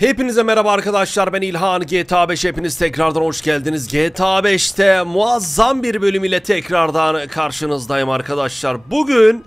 Hepinize merhaba arkadaşlar ben İlhan. GTA 5 hepiniz tekrardan hoş geldiniz. GTA 5'te muazzam bir bölüm ile tekrardan karşınızdayım arkadaşlar. Bugün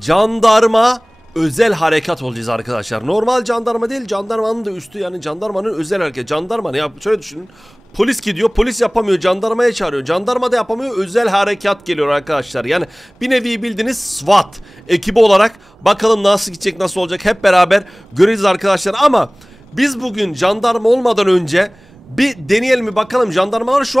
jandarma özel harekat olacağız arkadaşlar. Normal jandarma değil jandarmanın da üstü yani jandarmanın özel hareket. Jandarma ne yap şöyle düşünün. Polis gidiyor polis yapamıyor jandarmaya çağırıyor. Jandarma da yapamıyor özel harekat geliyor arkadaşlar. Yani bir nevi bildiğiniz SWAT ekibi olarak Bakalım nasıl gidecek nasıl olacak hep beraber göreceğiz arkadaşlar. Ama biz bugün jandarma olmadan önce bir deneyelim mi bakalım. Jandarmalar şu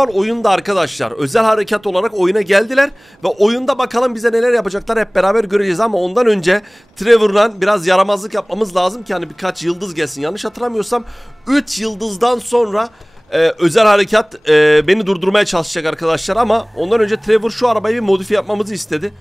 an oyunda arkadaşlar. Özel harekat olarak oyuna geldiler ve oyunda bakalım bize neler yapacaklar. Hep beraber göreceğiz ama ondan önce Trevor'dan biraz yaramazlık yapmamız lazım ki hani birkaç yıldız gelsin. Yanlış hatırlamıyorsam 3 yıldızdan sonra e, özel harekat e, beni durdurmaya çalışacak arkadaşlar ama ondan önce Trevor şu arabayı bir modifiye yapmamızı istedi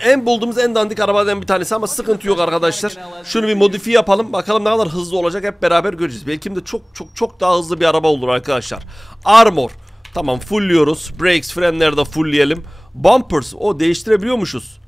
en bulduğumuz en dandik arabadan bir tanesi ama sıkıntı yok arkadaşlar. Şunu bir modifiye yapalım. Bakalım ne kadar hızlı olacak hep beraber göreceğiz. Belki de çok çok çok daha hızlı bir araba olur arkadaşlar. Armor. Tamam fullliyoruz. Brakes, frenleri de fullleyelim. Bumpers. O değiştirebiliyormuşuz.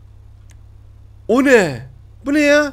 O ne? Bu ne ya?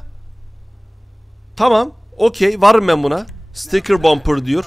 Tamam. Okey. Varım ben buna. Sticker bumper diyor.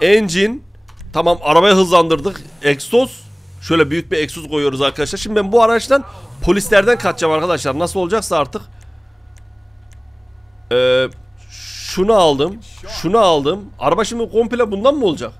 Engine. Tamam arabayı hızlandırdık. Exhaust. Şöyle büyük bir egzoz koyuyoruz arkadaşlar. Şimdi ben bu araçtan polislerden kaçacağım arkadaşlar. Nasıl olacaksa artık. Ee, şunu aldım. Şunu aldım. Araba şimdi komple bundan mı olacak?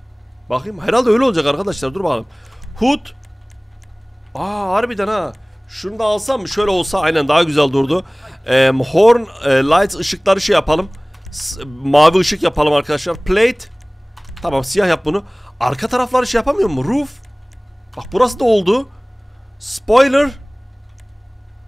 Bakayım. Herhalde öyle olacak arkadaşlar. Dur bakalım. Hood. Aa harbiden ha. Şunu da alsam mı? Şöyle olsa aynen daha güzel durdu. Ee, horn e, light ışıkları şey yapalım. S mavi ışık yapalım arkadaşlar. Plate. Tamam siyah yap bunu. Arka tarafları şey yapamıyor mu? Roof. Bak burası da oldu. Spoiler.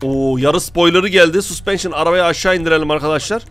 Oo yarı spoilerı geldi. Suspension arabayı aşağı indirelim arkadaşlar.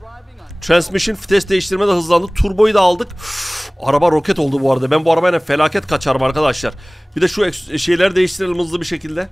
Transmission vites değiştirme de hızlandı. Turboyu da aldık. Uf, araba roket oldu bu arada. Ben bu arabayla felaket kaçarım arkadaşlar. Bir de şu şeyleri değiştirelim hızlı bir şekilde.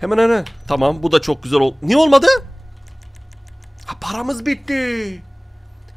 Hemen hemen. Tamam bu da çok güzel oldu. Niye olmadı? Ha, paramız bitti.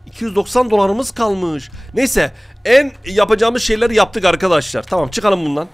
290 dolarımız kalmış. Neyse en yapacağımız şeyleri yaptık arkadaşlar. Tamam çıkalım bundan.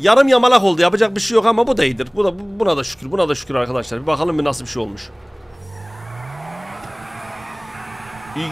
Yarım yamalak oldu yapacak bir şey yok ama bu da iyidir. Bu da, buna da şükür buna da şükür arkadaşlar. Bir bakalım bir nasıl bir şey olmuş.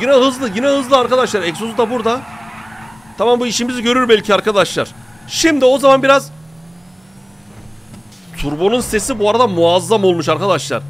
Yine hızlı yine hızlı arkadaşlar. Egzozu da burada. Tamam bu işimizi görür belki arkadaşlar. Şimdi o zaman biraz Turbonun sesi bu arada muazzam olmuş arkadaşlar.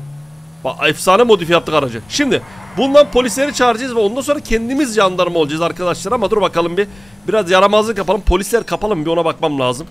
Bak efsane modifiye yaptık aracı. Şimdi bundan polisleri çağıracağız ve ondan sonra kendimiz jandarma olacağız arkadaşlar ama dur bakalım bir biraz yaramazlık yapalım. Polisler kapalı mı bir ona bakmam lazım.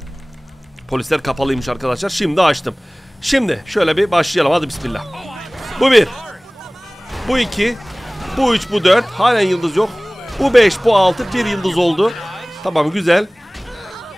Polisler kapalıymış arkadaşlar. Şimdi açtım. Şimdi şöyle bir başlayalım. Hadi bismillah. Bu bir. Bu iki. Bu üç. Bu dört. Halen yıldız yok. Bu beş. Bu altı. Bir yıldız oldu. Tamam güzel.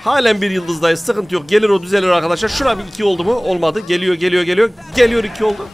Halen bir yıldızdayız. Sıkıntı yok. Gelir o düzelir arkadaşlar. Şuna bir iki oldu mu? Olmadı. Geliyor geliyor geliyor. Geliyor iki oldu.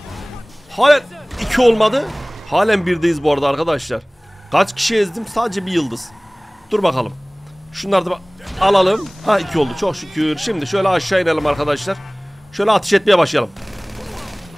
Halen iki olmadı. Halen birdeyiz bu arada arkadaşlar. Kaç kişi ezdim? Sadece bir yıldız. Dur bakalım. Şunları da alalım. Ha iki oldu çok şükür. Şimdi şöyle aşağı inelim arkadaşlar. Şöyle ateş etmeye başlayalım.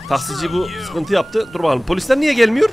Taksici bu sıkıntı yaptı. Dur bakalım polisler niye gelmiyor?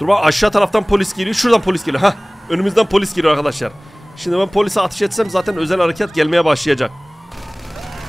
Dur bak aşağı taraftan polis geliyor. Şuradan polis geliyor. Ha önümüzden polis geliyor arkadaşlar. Şimdi ben polise ateş etsem zaten özel hareket gelmeye başlayacak.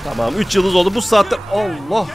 Tamam 3 yıldız oldu. Bu saatten Allah.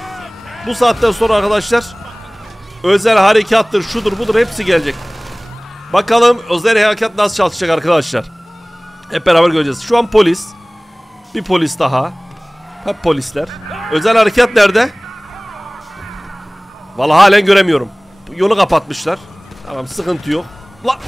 Bu saatten sonra arkadaşlar özel harekattır, şudur, budur hepsi gelecek. Bakalım özel harekat nasıl çalışacak arkadaşlar. Hep beraber göreceğiz. Şu an polis. Bir polis daha. Hep polisler. Özel harekat nerede? Vallahi halen göremiyorum. Yolu kapatmışlar. Tamam sıkıntı yok. Lan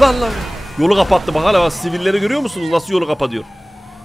lan lan. Yolu kapattı bak hala sivilleri görüyor musunuz nasıl yolu kapatıyor.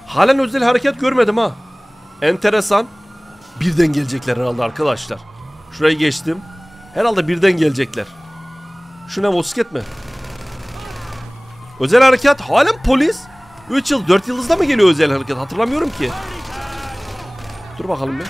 Halen özel hareket görmedim ha. Enteresan. Birden gelecekler herhalde arkadaşlar. Şurayı geçtim. Herhalde birden gelecekler. Şu ne motosiklet mi? Özel harekat halen polis. 3 yıl 4 yıldızda mı geliyor özel harekat hatırlamıyorum ki. Dur bakalım bir.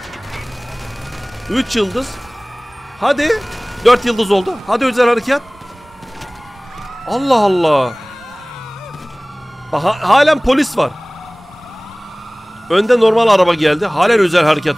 3 yıldız. Hadi. 4 yıldız oldu. Hadi özel harekat. Allah Allah. Bak halen polis var. Önde normal araba geldi. Halen özel harekat.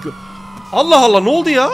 Allah Allah ne oldu ya?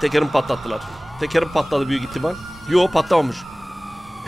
Tekerim patlattılar. Tekerim patladı büyük ihtimal. Yo patlamamış.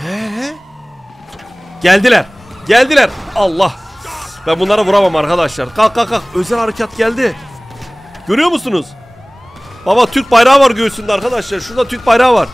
Eee? Geldiler. Geldiler. Allah. Ben bunlara vuramam arkadaşlar. Kalk kalk kalk. Özel harekat geldi. Görüyor musunuz? Baba Türk bayrağı var göğsünde arkadaşlar. Şurada Türk bayrağı var.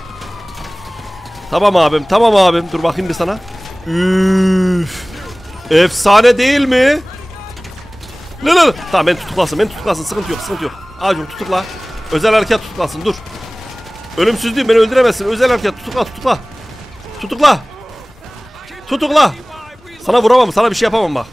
Tamam abim tamam abim. Dur bakayım bir sana. Üf. Efsane değil mi? Ne ne? Tamam ben tutuklasın ben tutuklasın sıkıntı yok sıkıntı yok. Abicim tutukla. Özel harekat tutuklasın dur. Ölümsüz değil beni öldüremezsin. Özel harekat tutukla tutukla. Tutukla. Tutukla. Sana vuramam sana bir şey yapamam bak.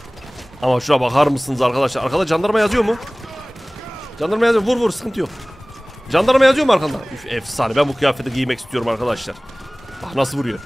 Ama şuna bakar mısınız arkadaşlar? Arkada jandarma yazıyor mu? Jandarma yazıyor. Vur vur sıkıntı yok. Jandarma yazıyor mu arkanda? Üf, efsane. Ben bu kıyafeti giymek istiyorum arkadaşlar. Bak nasıl vuruyor.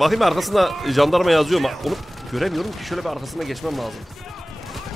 Bakayım arkasında jandarma yazıyor mu? Onu göremiyorum ki. Şöyle bir arkasına geçmem lazım.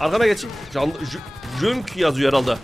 Arkana geçeyim. Jand J- Jünk yazıyor herhalde.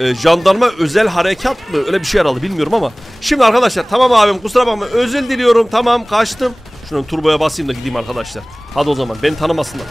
Ee, jandarma özel harekat mı? Öyle bir şey herhalde bilmiyorum ama. Şimdi arkadaşlar tamam abim kusura bakma. Özür diliyorum. Tamam kaçtım. Şunun turboya basayım da gideyim arkadaşlar. Hadi o zaman beni tanımasınlar.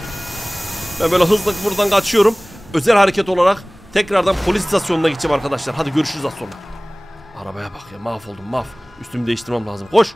Ben böyle hızlı buradan kaçıyorum. Özel hareket olarak tekrardan polis istasyonuna gideceğim arkadaşlar. Hadi görüşürüz az sonra. Arabaya bak ya mahvoldum mahv. Üstümü değiştirmem lazım. Koş.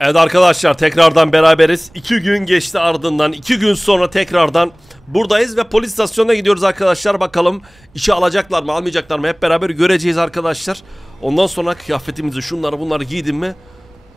Evet arkadaşlar tekrardan beraberiz. İki gün geçti ardından. iki gün sonra tekrardan buradayız ve polis istasyonuna gidiyoruz arkadaşlar. Bakalım işe alacaklar mı almayacaklar mı hep beraber göreceğiz arkadaşlar. Ondan sonra kıyafetimizi şunları bunları giydim mi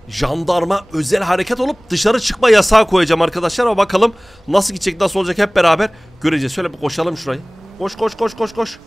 jandarma özel hareket olup dışarı çıkma yasağı koyacağım arkadaşlar. Ama bakalım nasıl gidecek nasıl olacak hep beraber göreceğiz. Şöyle bir koşalım şurayı. Koş koş koş koş koş.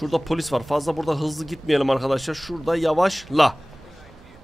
Şurada polis var. Fazla burada hızlı gitmeyelim arkadaşlar. Şurada yavaşla.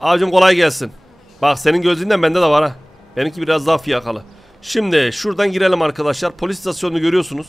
Abicim kolay gelsin. Bak senin gözlüğünden bende de var ha. Benimki biraz daha fiyakalı. Şimdi şuradan girelim arkadaşlar. Polis istasyonunu görüyorsunuz.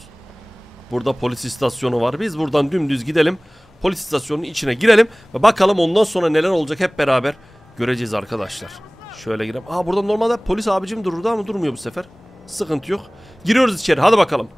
Burada polis istasyonu var. Biz buradan dümdüz gidelim. Polis istasyonunun içine girelim. Ve bakalım ondan sonra neler olacak hep beraber göreceğiz arkadaşlar. Şöyle girelim. Aa burada normalde polis abicim dururdu ama durmuyor bu sefer. Sıkıntı yok. Giriyoruz içeri. Hadi bakalım.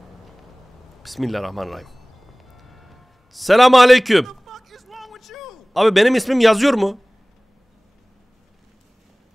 Bismillahirrahmanirrahim. Selamun aleyküm. Abi benim ismim yazıyor mu?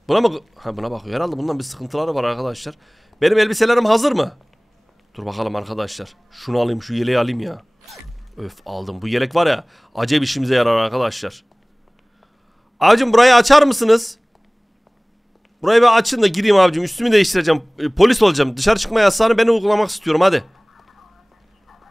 Buna mı? Ha buna bakıyor. Herhalde bundan bir sıkıntıları var arkadaşlar. Benim elbiselerim hazır mı? Dur bakalım arkadaşlar. Şunu alayım, şu yeleği alayım ya. Öf aldım. Bu yelek var ya, acayip işimize yarar arkadaşlar. Abicim burayı açar mısınız? Burayı bir açın da gireyim abicim. Üstümü değiştireceğim. E, polis olacağım. Dışarı çıkma yasağını ben uygulamak istiyorum hadi.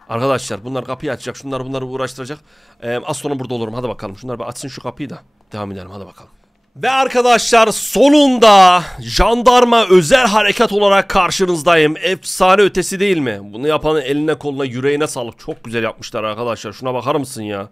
Arkadaşlar bunlar kapıyı açacak. Şunlar bunları uğraştıracak. Ee, az sonra burada olurum. Hadi bakalım. Şunlar bir açsın şu kapıyı da. Devam edelim hadi bakalım. Ve arkadaşlar sonunda jandarma özel harekat olarak karşınızdayım. Efsane ötesi değil mi? Bunu yapanın eline koluna yüreğine sağlık. Çok güzel yapmışlar arkadaşlar. Şuna bakar mısın ya?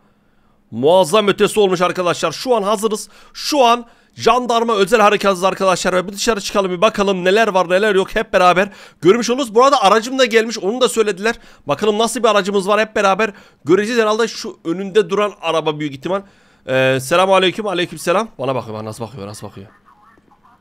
Muazzam ötesi olmuş arkadaşlar. Şu an hazırız. Şu an jandarma özel harekatız arkadaşlar. Bir dışarı çıkalım bir bakalım neler var neler yok hep beraber görmüş oluruz. Burada aracım da gelmiş onu da söylediler. Bakalım nasıl bir aracımız var hep beraber göreceğiz. Herhalde şu önünde duran araba büyük ihtimal. Ee, selamun aleyküm aleyküm selam. Bana bakıyor bana nasıl bakıyor nasıl bakıyor.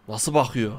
Nasıl bakıyor?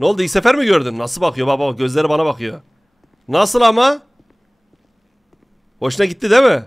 Ne oldu ilk sefer mi gördün? Nasıl bakıyor baba gözleri bana bakıyor. Nasıl ama? Hoşuna gitti değil mi?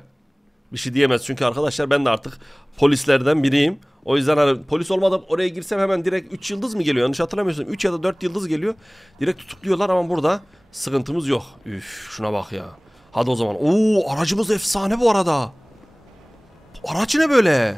Bir şey diyemez çünkü arkadaşlar ben de artık polislerden biriyim. O yüzden hani polis olmadan oraya girsem hemen direkt 3 yıldız mı geliyor? Yanlış hatırlamıyorsam 3 ya da 4 yıldız geliyor. Direkt tutukluyorlar ama burada sıkıntımız yok. Üf şuna bak ya. Hadi o zaman. Oo aracımız efsane bu arada. Araç ne böyle?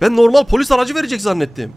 Ben normal polis aracı verecek zannettim.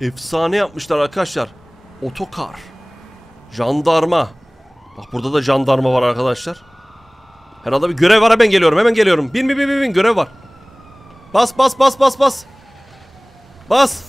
Efsane yapmışlar arkadaşlar. Otokar. Jandarma. Bak burada da jandarma var arkadaşlar. Herhalde bir görev var hemen geliyorum hemen geliyorum. Bin bin bin bin, bin görev var. Bas bas bas bas bas. Bas.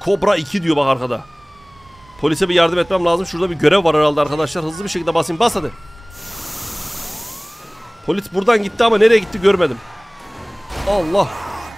Kobra 2 diyor bak arkada. Polise bir yardım etmem lazım. Şurada bir görev var herhalde arkadaşlar. Hızlı bir şekilde basayım. Bas hadi. Polis buradan gitti ama nereye gitti görmedim. Allah.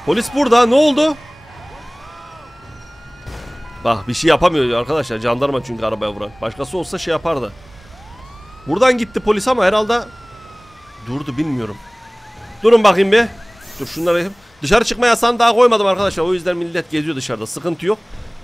Polis burada. Ne oldu? Bak bir şey yapamıyor arkadaşlar. Jandarma çünkü arabaya vuran. Başkası olsa şey yapardı. Buradan gitti polis ama herhalde durdu bilmiyorum. Durun bakayım bir. Dur şunları yapayım. Dışarı çıkma yasağını daha koymadım arkadaşlar. O yüzden millet geziyor dışarıda. Sıkıntı yok.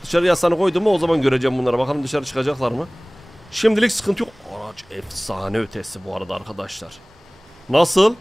Dışarı yasağını koydum mu o zaman göreceğim bunları. Bakalım dışarı çıkacaklar mı? Şimdilik sıkıntı yok. Araç efsane ötesi bu arada arkadaşlar. Nasıl?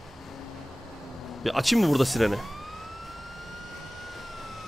Bir açayım mı burada sireni?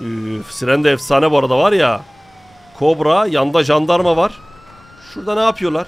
Üf, siren de efsane bu arada var ya. Kobra, yanda jandarma var. Şurada ne yapıyorlar?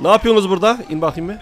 Ne yapıyorsunuz burada? İn bakayım bir.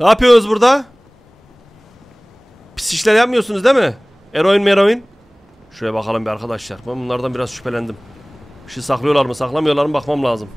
Ne yapıyorsunuz burada? Pis işler yapmıyorsunuz değil mi? Eroin meroin. Şuraya bakalım bir arkadaşlar. Ben bunlardan biraz şüphelendim. Bir şey saklıyorlar mı saklamıyorlar mı bakmam lazım.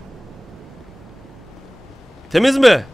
Temiz mi?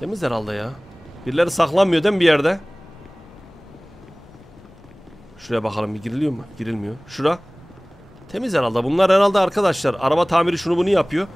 Temiz herhalde ya. Birileri saklanmıyor değil mi bir yerde? Şuraya bakalım bir giriliyor mu? Girilmiyor. Şura. Temiz herhalde. Bunlar herhalde arkadaşlar. Araba tamiri şunu bunu yapıyor.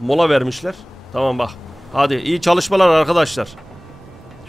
Mola vermişler. Tamam bak. Hadi iyi çalışmalar arkadaşlar.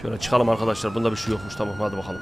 Şöyle çıkalım arkadaşlar. Bunda bir şey yokmuş. Tamam hadi bakalım.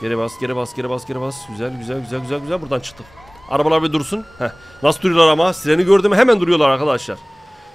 Geri bas, geri bas, geri bas, geri bas. Güzel, güzel, güzel, güzel, güzel. Buradan çıktık. Arabalar bir dursun. Heh. Nasıl duruyorlar ama? Sireni gördüm hemen duruyorlar arkadaşlar.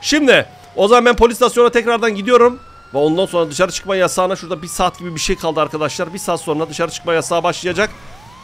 Şimdi o zaman ben polis istasyonuna tekrardan gidiyorum. Ve ondan sonra dışarı çıkma yasağına şurada bir saat gibi bir şey kaldı arkadaşlar. Bir saat sonra dışarı çıkma yasağı başlayacak.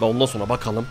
Ve ondan sonra bakalım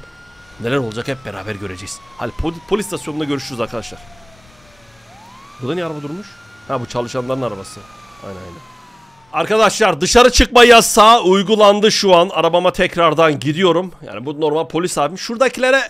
neler olacak hep beraber göreceğiz. Hadi poli- polis istasyonunda görüşürüz arkadaşlar. Burada niye araba durmuş? Ha bu çalışanların arabası. Aynen aynen. Arkadaşlar dışarı çıkma yasağı uygulandı şu an. Arabama tekrardan gidiyorum. Yani bu normal polis abim. Şuradakilere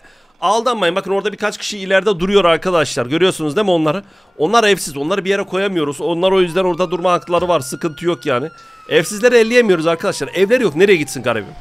aldanmayın. Bakın orada birkaç kişi ileride duruyor arkadaşlar. Görüyorsunuz değil mi onları? Onlar evsiz. Onları bir yere koyamıyoruz. Onlar o yüzden orada durma hakları var. Sıkıntı yok yani. Evsizleri elleyemiyoruz arkadaşlar. Evleri yok. Nereye gitsin garibim?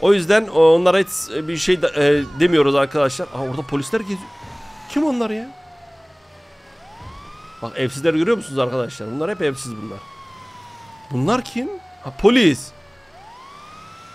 O yüzden onlara hiç bir şey e, demiyoruz arkadaşlar. Aa orada polisler geziyor. Kim onlar ya? Bak evsizleri görüyor musunuz arkadaşlar? Bunlar hep evsiz bunlar. Bunlar kim? Ha polis.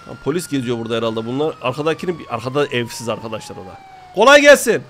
Ha, polis geziyor burada herhalde. Bunlar arkadakinin arkada evsiz arkadaşlar o da. Kolay gelsin.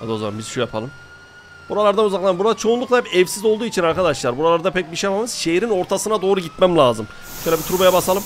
Hadi o zaman biz şu yapalım. Buralardan uzaklan. Burada çoğunlukla hep evsiz olduğu için arkadaşlar. Buralarda pek bir şey yapamaz. Şehrin ortasına doğru gitmem lazım. Şöyle bir turbaya basalım.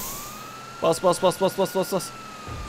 Bas bas bas bas bas bas bas.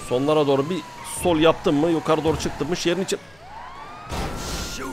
Sonlara doğru bir sol yaptım mı yukarı doğru çıktım mı şehrin için.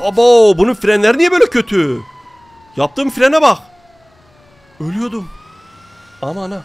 Abo bunun frenleri niye böyle kötü? Yaptığım frene bak. Ölüyordum. Aman ha.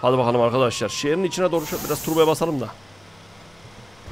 Hadi bakalım arkadaşlar. Şehrin içine doğru biraz turboya basalım da.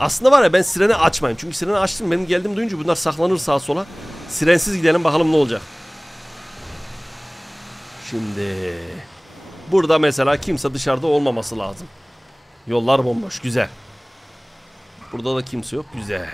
Aslında var ya ben sireni açmayayım. Çünkü sireni açtım benim geldim duyunca bunlar saklanır sağa sola. Sirensiz gidelim bakalım ne olacak. Şimdi burada mesela kimse dışarıda olmaması lazım. Yollar bomboş güzel. Burada da kimse yok güzel.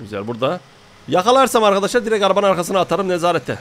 Güzel burada. Yakalarsam arkadaşlar direkt arabanın arkasına atarım nezarette.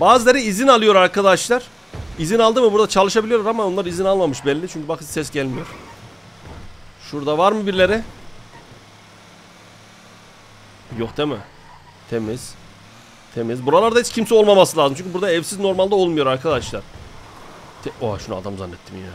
Bazıları izin alıyor arkadaşlar. İzin aldı mı burada çalışabiliyorlar ama onlar izin almamış belli. Çünkü bakın ses gelmiyor. Şurada var mı birileri? Yok değil mi? Temiz. Temiz. Buralarda hiç kimse olmaması lazım. Çünkü burada evsiz normalde olmuyor arkadaşlar. Te Oha şunu adam zannettim ya.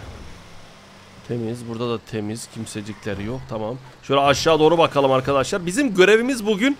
Temiz. Burada da temiz. Kimsecikleri yok. Tamam. Şöyle aşağı doğru bakalım arkadaşlar. Bizim görevimiz bugün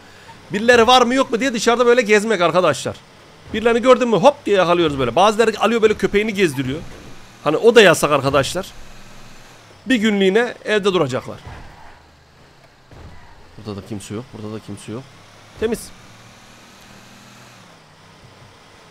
birileri var mı yok mu diye dışarıda böyle gezmek arkadaşlar. Birilerini gördün mü hop diye yakalıyoruz böyle. Bazıları alıyor böyle köpeğini gezdiriyor. Hani o da yasak arkadaşlar. Bir günlüğüne evde duracaklar. Burada da kimse yok. Burada da kimse yok. Temiz.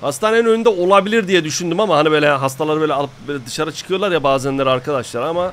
Hastanenin önünde olabilir diye düşündüm ama hani böyle hastaları böyle alıp böyle dışarı çıkıyorlar ya bazenleri arkadaşlar ama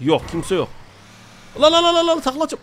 yok kimse yok. La la la la la taklacım.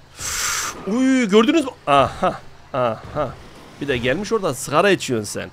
Uy gördünüz mü? Aha. Aha. Bir de gelmiş orada sigara içiyorsun sen.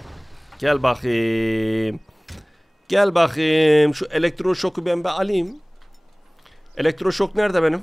Gel bakayım. Gel bakayım. Şu elektroşoku ben bir alayım. Elektroşok nerede benim?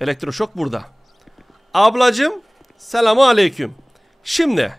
Elektroşok burada. Ablacım selamu aleyküm. Şimdi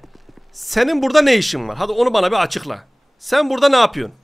senin burada ne işin var? Hadi onu bana bir açıkla. Sen burada ne yapıyorsun?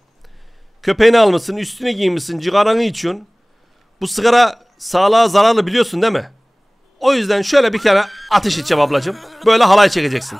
Köpeğini almışsın, üstüne giymişsin, cigaranı içiyorsun. Bu sigara sağlığa zararlı biliyorsun değil mi? O yüzden şöyle bir kere ateş içeceğim ablacığım. Böyle halay çekeceksin.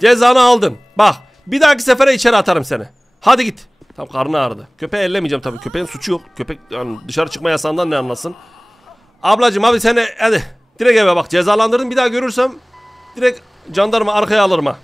Cezanı aldın. Bak bir dahaki sefere içeri atarım seni. Hadi git. Tam karnı ağrıdı. Köpeği ellemeyeceğim tabii. Köpeğin suçu yok. Köpek yani dışarı çıkma yasağından ne anlasın. Ablacığım abi seni hadi. Direkt eve bak cezalandırdım bir daha görürsem direkt jandarma arkaya alırım ha.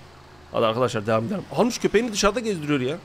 Hadi arkadaşlar devam edelim. Almış köpeğini dışarıda gezdiriyor ya.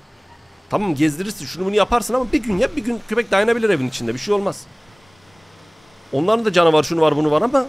Tamam gezdirirsin şunu bunu yaparsın ama bir gün yap bir gün köpek dayanabilir evin içinde bir şey olmaz. Onların da canı var şunu var bunu var ama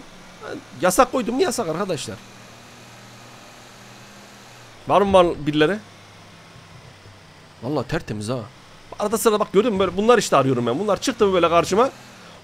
yasak koydum mu yasak arkadaşlar. Var mı var birileri? Vallahi tertemiz ha. Arada sırada bak gördün mü böyle bunlar işte arıyorum ben. Bunlar çıktı mı böyle karşıma.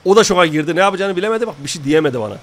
O da şoka girdi. Ne yapacağını bilemedi. Bak bir şey diyemedi bana.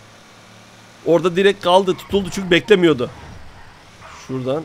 Orada direkt kaldı. Tutuldu çünkü beklemiyordu. Şuradan.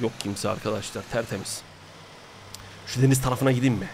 Yok kimse arkadaşlar. Tertemiz. Şu deniz tarafına gideyim mi?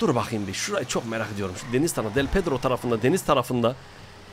Dur bakayım bir. Şurayı çok merak ediyorum. Şu deniz tarafı. Del Pedro tarafında. Deniz tarafında.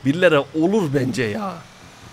Birileri olur bence ya.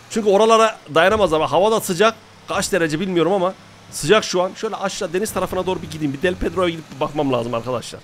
Çünkü oralara dayanamaz ama hava da sıcak. Kaç derece bilmiyorum ama sıcak şu an. Şöyle aşağı deniz tarafına doğru bir gideyim. Bir Del Pedro'ya gidip bir bakmam lazım arkadaşlar.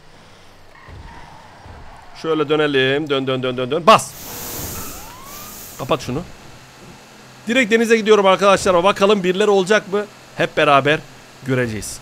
Şöyle dönelim. Dön dön dön dön dön. Bas. Kapat şunu. Direkt denize gidiyorum arkadaşlar. Bakalım birileri olacak mı? Hep beraber göreceğiz.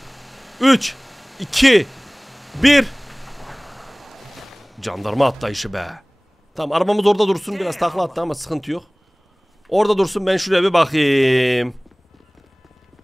3 2 Bir. Jandarma atlayışı be. Tamam arabamız orada dursun. Biraz takla attı ama sıkıntı yok. Orada dursun ben şuraya bir bakayım.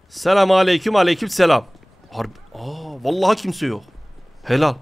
Selam aleyküm aleyküm selam. Harbi. Aa vallahi kimse yok. Helal.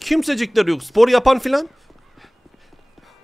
Kimsecikler yok. Spor yapan filan.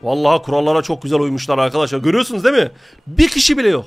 Vallahi kurallara çok güzel uymuşlar arkadaşlar. Görüyorsunuz değil mi? Bir kişi bile yok.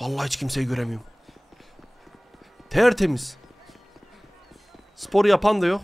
Vallahi hiç kimseyi göremiyorum. Tertemiz. Spor yapan da yok.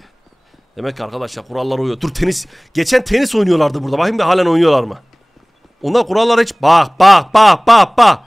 Demek ki arkadaşlar kurallara uyuyor. Dur tenis. Geçen tenis oynuyorlardı burada. Bakayım bir halen oynuyorlar mı? Onlar kurallara hiç... Bak bak bak bak bak.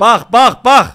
Bak bak bak.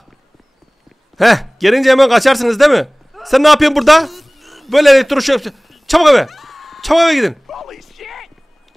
Heh gelince hemen kaçarsınız değil mi? Sen ne yapıyorsun burada? Böyle elektroşok... Çabuk eve. Çabuk eve gidin.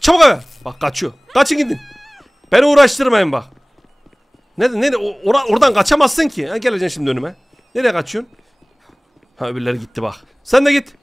Çabuk eve. Bak kaçıyor. Kaçın gidin. Beni uğraştırmayın bak. Ne ne o- ora- oradan kaçamazsın ki. Ha, geleceksin şimdi önüme. Nereye kaçıyorsun? Ha öbürleri gitti bak. Sen de git.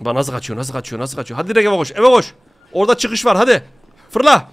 Bak nasıl kaçıyor nasıl kaçıyor nasıl kaçıyor. Hadi direkt eve koş eve koş. Orada çıkış var hadi. Fırla.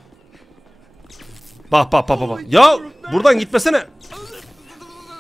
Bak bak bak. bak. Ya buradan gitmesene.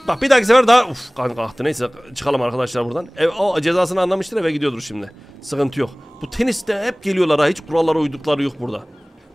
Bak bir dahaki sefer daha uf kan kalktı. Neyse çıkalım arkadaşlar buradan. Ev, o cezasını anlamıştır eve gidiyordur şimdi. Sıkıntı yok. Bu teniste hep geliyorlar ha. Hiç kurallara uydukları yok burada.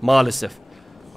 Maalesef.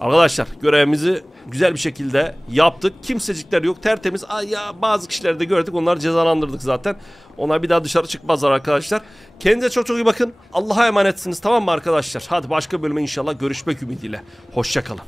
Arkadaşlar görevimizi güzel bir şekilde yaptık. Kimsecikler yok. Tertemiz. Ay ya bazı kişileri de gördük. Onları cezalandırdık zaten. Onlar bir daha dışarı çıkmazlar arkadaşlar. Kendinize çok çok iyi bakın. Allah'a emanetsiniz tamam mı arkadaşlar? Hadi başka bölüme inşallah görüşmek ümidiyle. Hoşçakalın.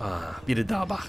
Aa, biri daha bak.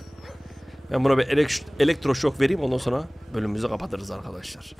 Ben buna bir elek- elektroşok vereyim ondan sonra bölümümüzü kapatırız arkadaşlar.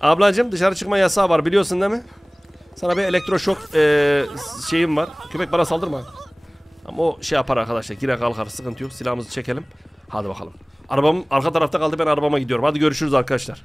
Ablacım dışarı çıkma yasağı var biliyorsun değil mi? Sana bir elektroşok eee, şeyim var. Köpek bana saldırma. Ama o şey yapar arkadaşlar. Girer kalkar sıkıntı yok. Silahımızı çekelim. Hadi bakalım. Arabam arka tarafta kaldı ben arabama gidiyorum. Hadi görüşürüz arkadaşlar.